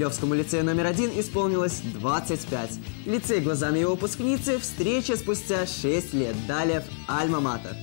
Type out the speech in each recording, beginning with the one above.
Могилевскому лицею номер один исполнилось 25. Лицей глазами его выпускницы встреча спустя 6 лет. Далее в Альма-Матер.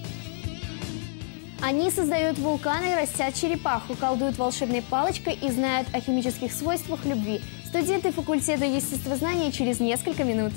Они создают вулканы, растят черепаху, колдуют волшебной палочкой и знают о химических свойствах любви. Студенты факультета естествознания через несколько минут.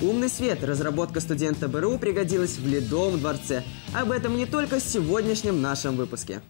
Умный свет. Разработка студента БРУ пригодилась в Ледовом дворце. Об этом не только в сегодняшнем нашем выпуске.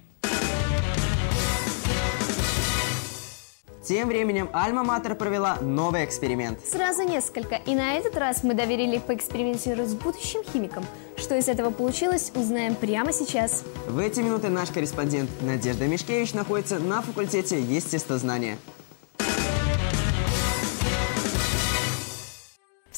Тем временем Альма-Матер провела новый эксперимент. Сразу несколько. И на этот раз мы доверили поэкспериментировать с будущим химиком. Что из этого получилось, узнаем прямо сейчас. В эти минуты наш корреспондент Надежда Мишкевич находится на факультете естествознания.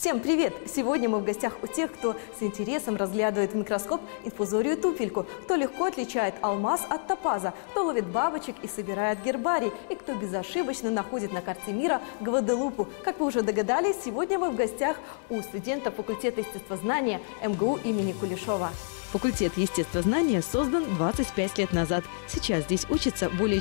Всем привет! Сегодня мы в гостях у тех, кто с интересом разглядывает в микроскоп инфузорию туфельку, кто легко отличает алмаз от топаза, кто ловит бабочек и собирает гербарий, и кто безошибочно находит на карте мира Гваделупу. Как вы уже догадались, сегодня мы в гостях у студента факультета естествознания МГУ имени Кулешова. Факультет естествознания создан 25 лет назад. Сейчас здесь учатся более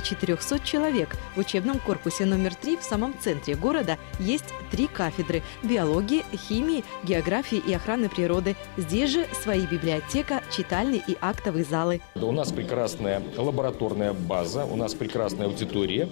400 человек. В учебном корпусе номер 3 в самом центре города есть три кафедры – биологии, химии, географии и охраны природы. Здесь же свои библиотека, читальные и актовые залы. У нас прекрасная лабораторная база, у нас прекрасная аудитория.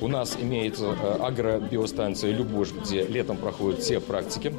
У нас имеется э, агробиостанция «Любовь», где летом проходят все практики.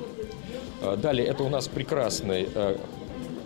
Э, далее, это у нас прекрасный э,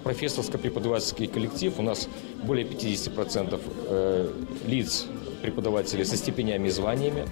профессорско-преподавательский коллектив. У нас более 50% э, лиц преподавателей со степенями и званиями.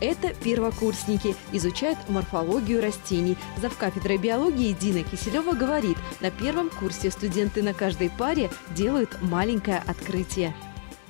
Это первокурсники, изучают морфологию растений. Завкафедрой биологии Дина Киселева говорит, на первом курсе студенты на каждой паре делают маленькое открытие.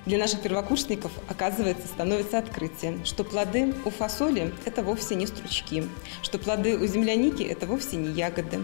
Для наших первокурсников, оказывается, становится открытием, что плоды у фасоли – это вовсе не стручки, что плоды у земляники – это вовсе не ягоды,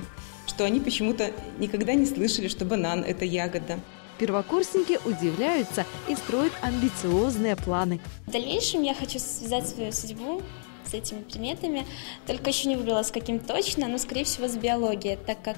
что они почему-то никогда не слышали, что банан – это ягода. Первокурсники удивляются и строят амбициозные планы. В дальнейшем я хочу связать свою судьбу с этими предметами, только еще не выбрала с каким точно, но, скорее всего, с биологией, так как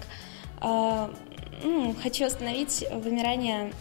э, ну, хочу остановить вымирание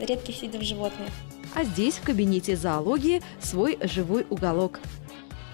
редких видов животных. А здесь, в кабинете зоологии, свой живой уголок –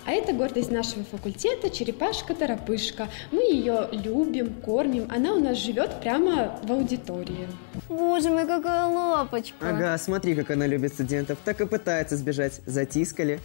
а это гордость нашего факультета, черепашка-торопышка. Мы ее любим, кормим. Она у нас живет прямо в аудитории. Боже мой, какая лапочка. Ага, смотри, как она любит студентов. Так и пытается сбежать. Затискали.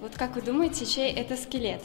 Вот как вы думаете, чей это скелет?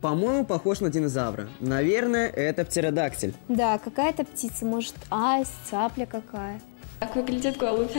По-моему, похож на динозавра. Наверное, это птеродактиль. Да, какая-то птица. Может, айс, цапля какая. Как выглядит голубь?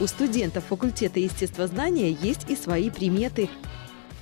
У студентов факультета естествознания есть и свои приметы.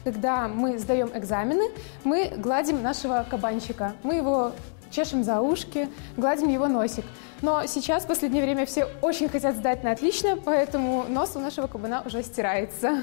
Когда мы сдаем экзамены, мы гладим нашего кабанчика. Мы его чешем за ушки, гладим его носик. Но сейчас, в последнее время, все очень хотят сдать на отлично, поэтому нос у нашего кабана уже стирается.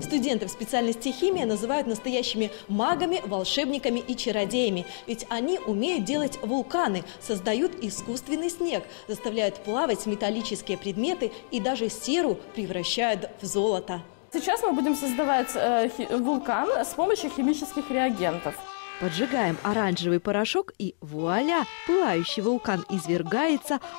Студентов специальности химия называют настоящими магами, волшебниками и чародеями, ведь они умеют делать вулканы, создают искусственный снег, заставляют плавать металлические предметы и даже серу превращают в золото. Сейчас мы будем создавать э, вулкан с помощью химических реагентов. Поджигаем оранжевый порошок и вуаля! Пылающий вулкан извергается,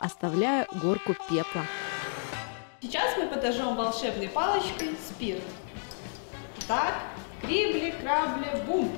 оставляя горку пепла. Сейчас мы подожжем волшебной палочкой спирт. Так, крибли, крабли, бум!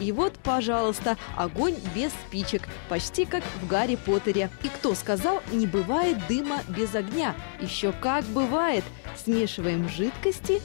И вот, пожалуйста, огонь без спичек, почти как в Гарри Поттере. И кто сказал, не бывает дыма без огня? Еще как бывает! Смешиваем жидкости,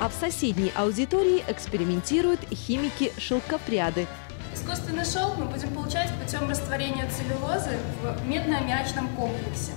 а в соседней аудитории экспериментируют химики-шелкопряды. Искусственный шелк мы будем получать путем растворения целлюлозы в медно-аммиачном комплексе.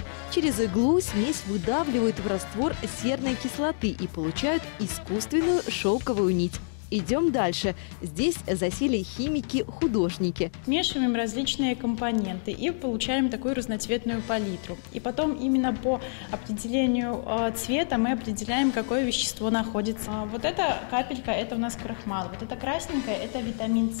Через иглу смесь выдавливают в раствор серной кислоты и получают искусственную шелковую нить. Идем дальше. Здесь засели химики-художники. Смешиваем различные компоненты и получаем такую разноцветную палитру. И потом именно по определению э, цвета мы определяем, какое вещество находится. А вот эта капелька – это у нас крахмал. Вот эта красненькая – это витамин С.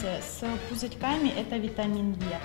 С пузырьками – это витамин Е.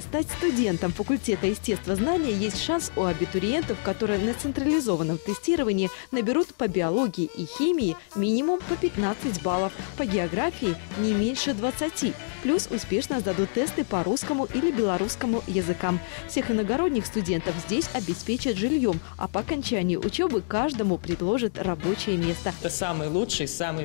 Стать студентом факультета естествознания есть шанс у абитуриентов, которые на централизованном тестировании наберут по биологии и химии минимум по 15 баллов. По географии не меньше 20. Плюс успешно сдадут тесты по русскому или белорусскому языкам. Всех иногородних студентов здесь обеспечат жильем, а по окончании учебы каждому предложат рабочее место. Это самый лучший, самый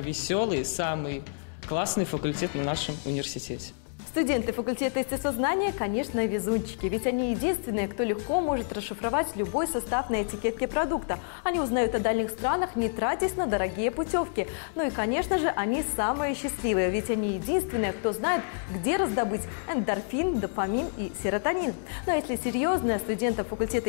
веселый, самый классный факультет на нашем университете. Студенты факультета естествознания, конечно, везунчики, ведь они единственные, кто легко может расшифровать любой состав на этикетке продукта. Они узнают о дальних странах, не тратясь на дорогие путевки. Ну и, конечно же, они самые счастливые, ведь они единственные, кто знает, где раздобыть эндорфин, дофамин и серотонин. Но если серьезно, студентам факультета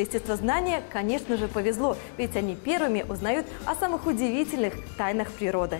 естествознания, конечно же, повезло, ведь они первыми узнают о самых удивительных тайнах природы.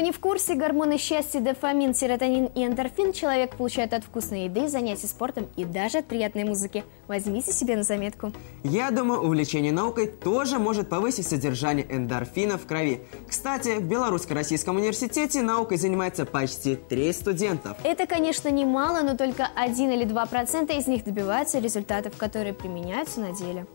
Кто не в курсе, гормоны счастья, дофамин, серотонин и эндорфин человек получает от вкусной еды, занятий спортом и даже от приятной музыки. Возьмите себе на заметку. Я думаю, увлечение наукой тоже может повысить содержание эндорфина в крови. Кстати, в Белорусско-Российском университете наукой занимается почти треть студентов. Это, конечно, немало, но только 1 или 2% из них добиваются результатов, которые применяются на деле.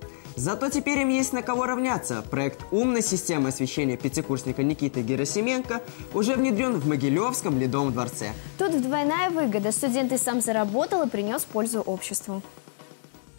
Зато теперь им есть на кого равняться. Проект умной системы освещения пятикурсника Никиты Герасименко уже внедрен в Могилевском Ледовом дворце. Тут двойная выгода. Студент и сам заработал и принес пользу обществу.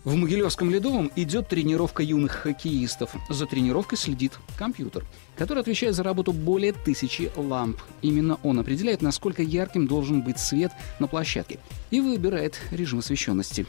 В Могилевском Ледовом идет тренировка юных хоккеистов. За тренировкой следит компьютер, который отвечает за работу более тысячи ламп. Именно он определяет, насколько ярким должен быть свет на площадке и выбирает режим освещенности.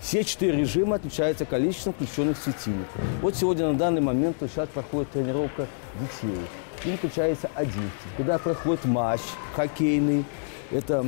Все четыре режима отличаются количеством включенных светильников. Вот сегодня на данный момент сейчас проходит тренировка детей. Им включается один. Когда проходит матч хоккейный, это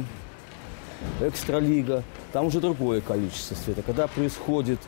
экстралига, там уже другое количество света. Когда происходит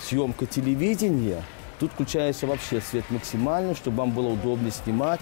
съемка телевидения, тут включается вообще свет максимально, чтобы вам было удобнее снимать.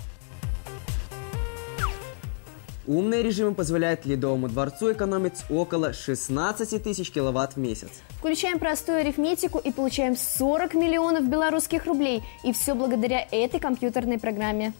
Умные режимы позволяют Ледовому дворцу экономить около 16 тысяч киловатт в месяц. Включаем простую арифметику и получаем 40 миллионов белорусских рублей. И все благодаря этой компьютерной программе.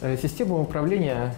Э, система управления,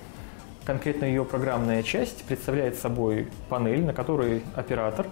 конкретно ее программная часть, представляет собой панель, на которой оператор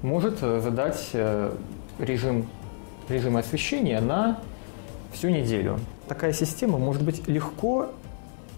может э, задать э, режим, режим освещения на всю неделю. Такая система может быть легко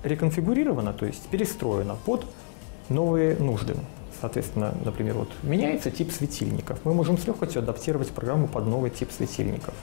реконфигурирована, то есть перестроена под новые нужды. Соответственно, например, вот меняется тип светильников. Мы можем с легкостью адаптировать программу под новый тип светильников.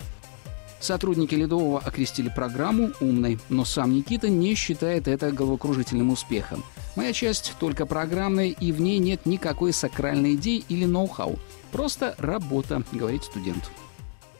Сотрудники Ледового окрестили программу умной, но сам Никита не считает это головокружительным успехом. Моя часть только программная, и в ней нет никакой сакральной идеи или ноу-хау. Просто работа, говорит студент.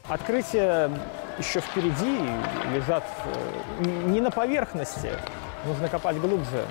Открытия еще впереди лежат э, не на поверхности, нужно копать глубже.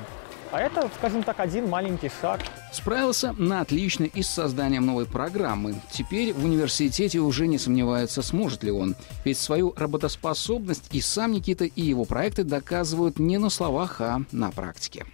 А это, скажем так, один маленький шаг. Справился на отлично и с созданием новой программы. Теперь в университете уже не сомневаются, сможет ли он. Ведь свою работоспособность и сам Никита, и его проекты доказывают не на словах, а на практике.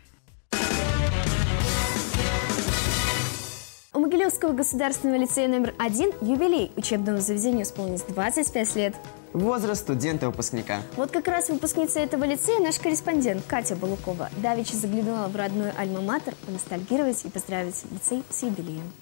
Могилевского государственного лицея номер один юбилей учебному заведению исполнилось 25 лет. Возраст студента-выпускника. Вот как раз выпускница этого лицея наш корреспондент Катя Балукова давеча заглянула в родной альма-матер поностальгировать и поздравить лицей с юбилеем.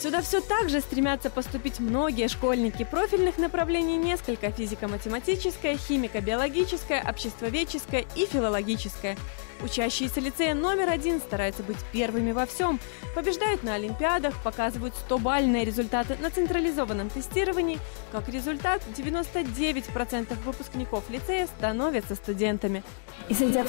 Сюда все так же стремятся поступить многие школьники профильных направлений несколько – физико-математическое, химико-биологическое, обществоведческое и филологическое. Учащиеся лицея номер один стараются быть первыми во всем, побеждают на олимпиадах, показывают 100-бальные результаты на централизованном тестировании. Как результат, 99% выпускников лицея становятся студентами. И зайдя в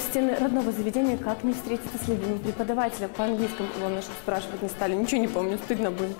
стены родного заведения, как не встретиться с любимым преподавателем? По английскому его наших спрашивать не стали. Ничего не помню, стыдно было.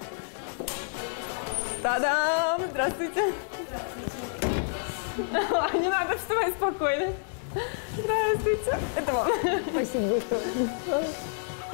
Та-дам! Здравствуйте! Здравствуйте. Не надо, вставай спокойно. Здравствуйте. Это вам. Спасибо большое.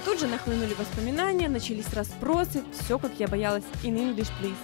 Тут же нахлынули воспоминания, начались расспросы. Все, как я боялась. In English, please.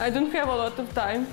I don't have a lot of time.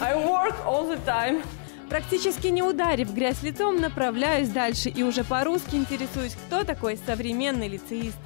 I work all the time. Практически не ударив грязь лицом, направляюсь дальше и уже по-русски интересуюсь, кто такой современный лицеист.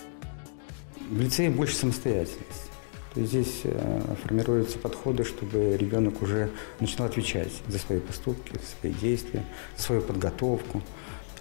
В лицее больше самостоятельности. Здесь э, формируются подходы, чтобы ребенок уже начинал отвечать за свои поступки, за свои действия, за свою подготовку.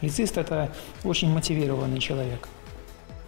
Лицеист – это очень мотивированный человек.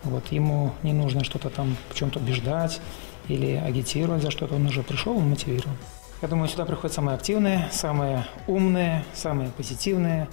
Вот, ему не нужно что-то там в чем-то убеждать или агитировать за что-то. Он уже пришел, он мотивирован. Я думаю, сюда приходят самые активные, самые умные, самые позитивные,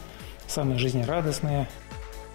самые жизнерадостные.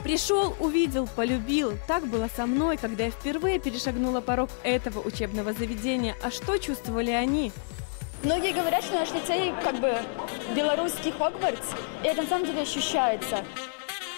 Пришел, увидел, полюбил. Так было со мной, когда я впервые перешагнула порог этого учебного заведения. А что чувствовали они? Многие говорят, что наш лицей как бы белорусский Хогвартс, и это на самом деле ощущается.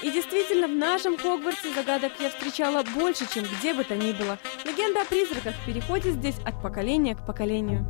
И действительно, в нашем Хогвартсе загадок я встречала больше, чем где бы то ни было. Легенда о призраках переходит здесь от поколения к поколению.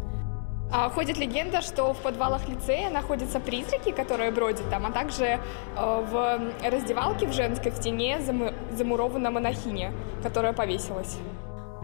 А, ходит легенда, что в подвалах лицея находятся призраки, которые бродят там, а также э, в раздевалке в женской в стене заму замурована монахиня, которая повесилась.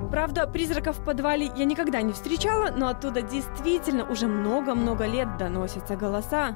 Правда, призраков в подвале я никогда не встречала, но оттуда действительно уже много-много лет доносятся голоса.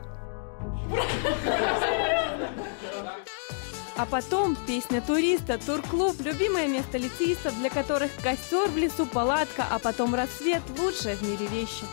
А потом песня туриста, турклуб, любимое место лицеистов, для которых костер в лесу, палатка, а потом рассвет – лучшая в мире вещи.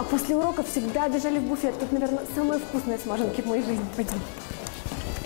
А после урока всегда бежали в буфет. Тут, наверное, самые вкусные смаженки в моей жизни. Пойдем.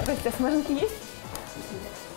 Растя, смаженки есть?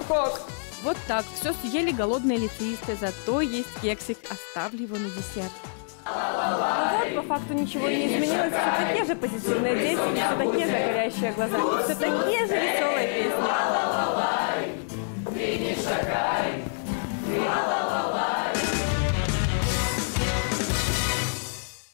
Как? Вот так, все съели голодные лицеисты, зато есть кексик, оставлю его на десерт. Ну вот, по факту ничего не изменилось. Все такие же позитивные дети, все такие же горящие глаза, все такие же веселые песни.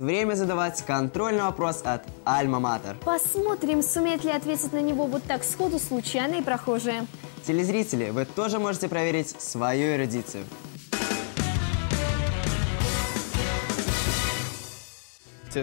Время задавать контрольный вопрос от Альма Матер. Посмотрим, сумеет ли ответить на него вот так сходу случайные прохожие. Телезрители, вы тоже можете проверить свою эрудицию.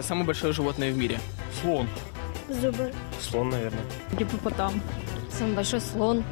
Самое большое животное в мире. Слон. Зубы. Слон, наверное. Гиппопотам. Самый большой слон.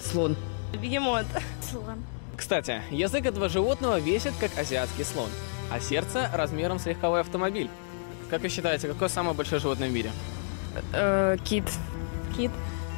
Слон. Бегемот. Слон. Кстати, язык этого животного весит, как азиатский слон, а сердце размером с легковой автомобиль. Как вы считаете, какое самое большое животное в мире? Э, кит. Кит.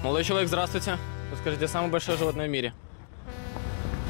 Молодой человек, здравствуйте. Вы скажите, самое большое животное в мире?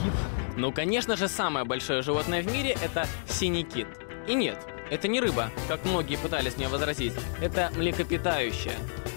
Кит. Ну, конечно же, самое большое животное в мире – это синий кит. И нет, это не рыба, как многие пытались мне возразить. Это млекопитающее.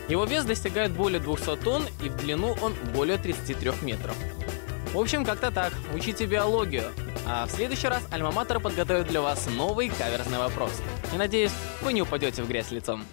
Его вес достигает более 200 тонн, и в длину он более 33 метров. В общем, как-то так. Учите биологию. А в следующий раз Альма-Матер подготовит для вас новый каверзный вопрос. И надеюсь, вы не упадете в грязь лицом.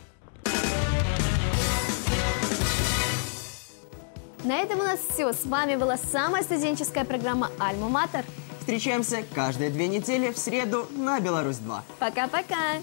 На этом у нас все. С вами была самая студенческая программа «Альма Матер». Встречаемся каждые две недели в среду на Беларусь 2. Пока-пока!